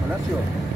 Palacio.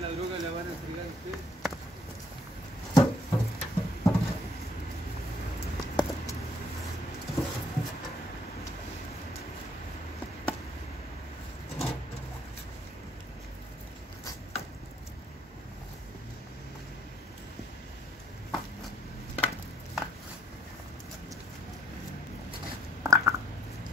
la droga la van a entregar